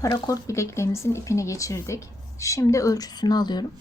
Parakort bileklerimizin ipini geçirdik. Şimdi ölçüsünü alıyorum.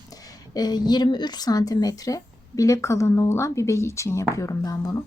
Ee, 23 santimetre bilek kalınlığı olan bir bey için yapıyorum ben bunu.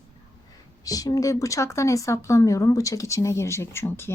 Şimdi bıçaktan hesaplamıyorum. Bıçak içine girecek çünkü.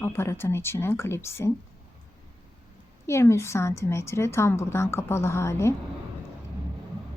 Aparatın içine klipsin. 23 santimetre tam buradan kapalı hali.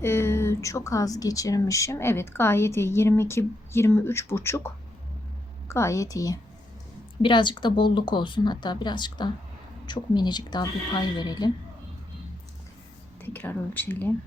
Ee, çok az geçirmişim. Evet gayet iyi. 22 23 buçuk. Gayet iyi. Birazcık da bolluk olsun. Hatta birazcık da çok minicik daha bir pay verelim. Tekrar ölçelim.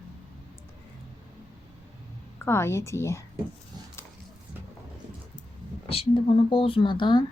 Gayet iyi. Şimdi bunu bozmadan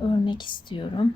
örmek istiyorum.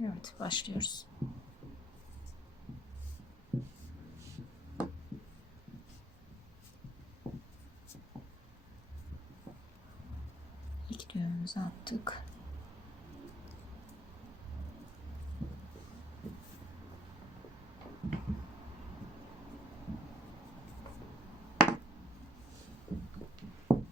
Evet başlıyoruz. İlk düğümümüzü attık.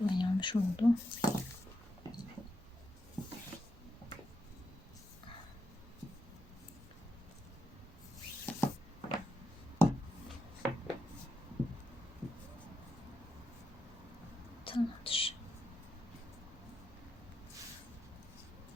Pardon yanlış oldu.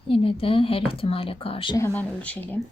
Yine de her ihtimale karşı hemen ölçelim.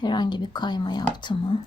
Herhangi bir kayma yaptı mı?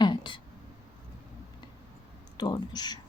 Evet. Doğrudur.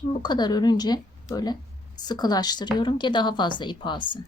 Şimdi bu kadar örünce böyle sıkılaştırıyorum ki daha fazla ip alsın.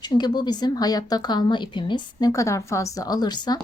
Çünkü bu bizim hayatta kalma ipimiz. Ne kadar fazla alırsa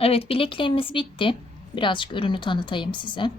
Evet bilekliğimiz bitti. Birazcık ürünü tanıtayım size.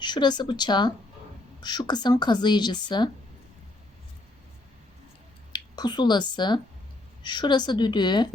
Şurası bıçağı. Şu kısım kazıyıcısı. Pusulası. Şurası düdüğü.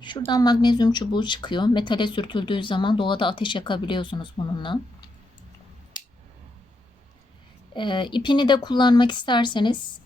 Şuradan magnezyum çubuğu çıkıyor. Metale sürtüldüğü zaman doğada ateş yakabiliyorsunuz bununla. E, ipini de kullanmak isterseniz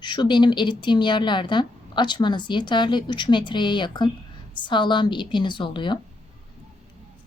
şu benim erittiğim yerlerden açmanız yeterli. 3 metreye yakın sağlam bir ipiniz oluyor.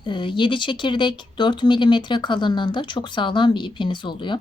E, 7 çekirdek 4 milimetre kalınlığında çok sağlam bir ipiniz oluyor.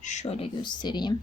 Şöyle göstereyim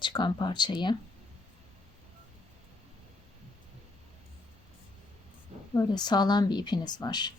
çıkan parçayı. Böyle sağlam bir ipiniz var.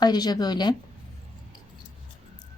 Ayrıca böyle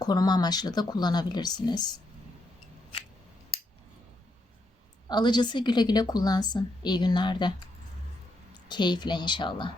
koruma amaçlı da kullanabilirsiniz. Alıcısı güle güle kullansın. İyi günlerde. Keyifle inşallah.